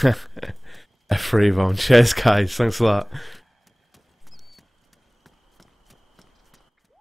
F3 Von. Cheers, guys. Thanks a lot.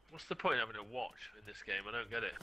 What's the point of having a watch in this game? I don't get it.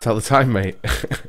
Tell the time, mate.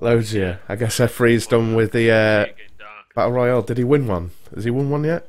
Loads, yeah. I guess F3's done with the uh, It's getting dark. Battle Royale. Did he win one? Has he won one yet?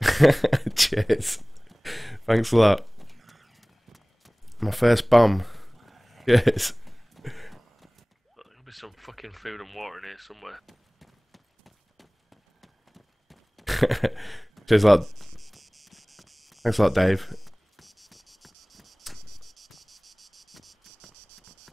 Cheers. Thanks a lot. My first bomb. Yes. There'll be some fucking food and water in here somewhere. Cheers a lot. Thanks a lot, Dave.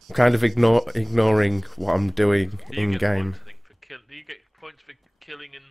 I'm kind of ignore ignoring what I'm doing Do in get game. Points, I think, for kill- do you get points for killing and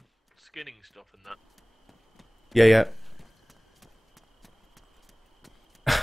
skinning stuff and that? Yeah, yeah.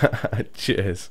Cheers.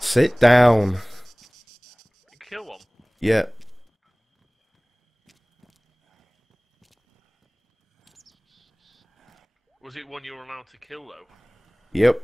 Sit down. You kill one. Yeah. Was it one you were allowed to kill though? Yep.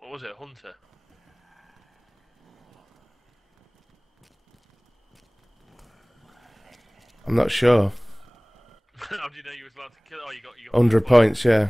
What was it, a hunter? I'm not sure. How do you know you was allowed to kill? Oh, you got you got 100 points, yeah.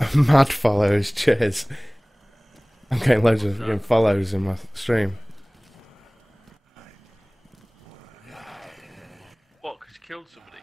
Mad follows, cheers. I'm getting loads of fucking follows in my stream. What? Because you killed somebody.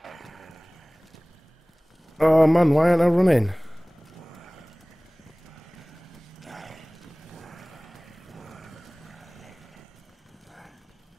Oh man, why aren't I running?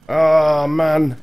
Oh man.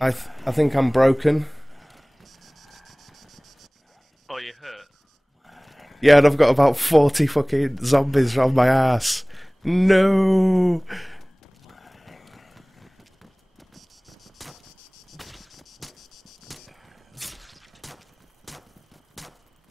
I th I think I'm broken. Oh, you hurt. Yeah, and I've got about 40 fucking zombies around my ass. No.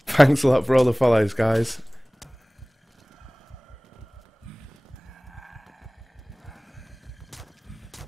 Thanks a lot for all the follows, guys.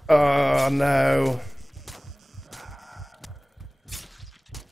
Oh no.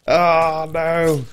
Oh no.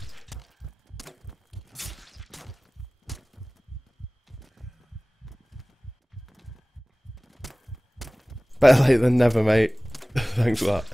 Better late than never, mate. Thanks a lot.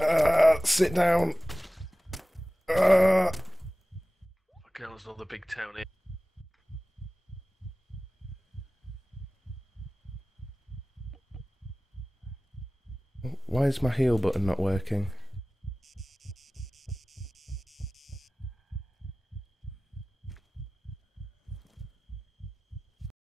Uh, sit down. Uh, Okay, there's another big town here. Why is my heal button not working?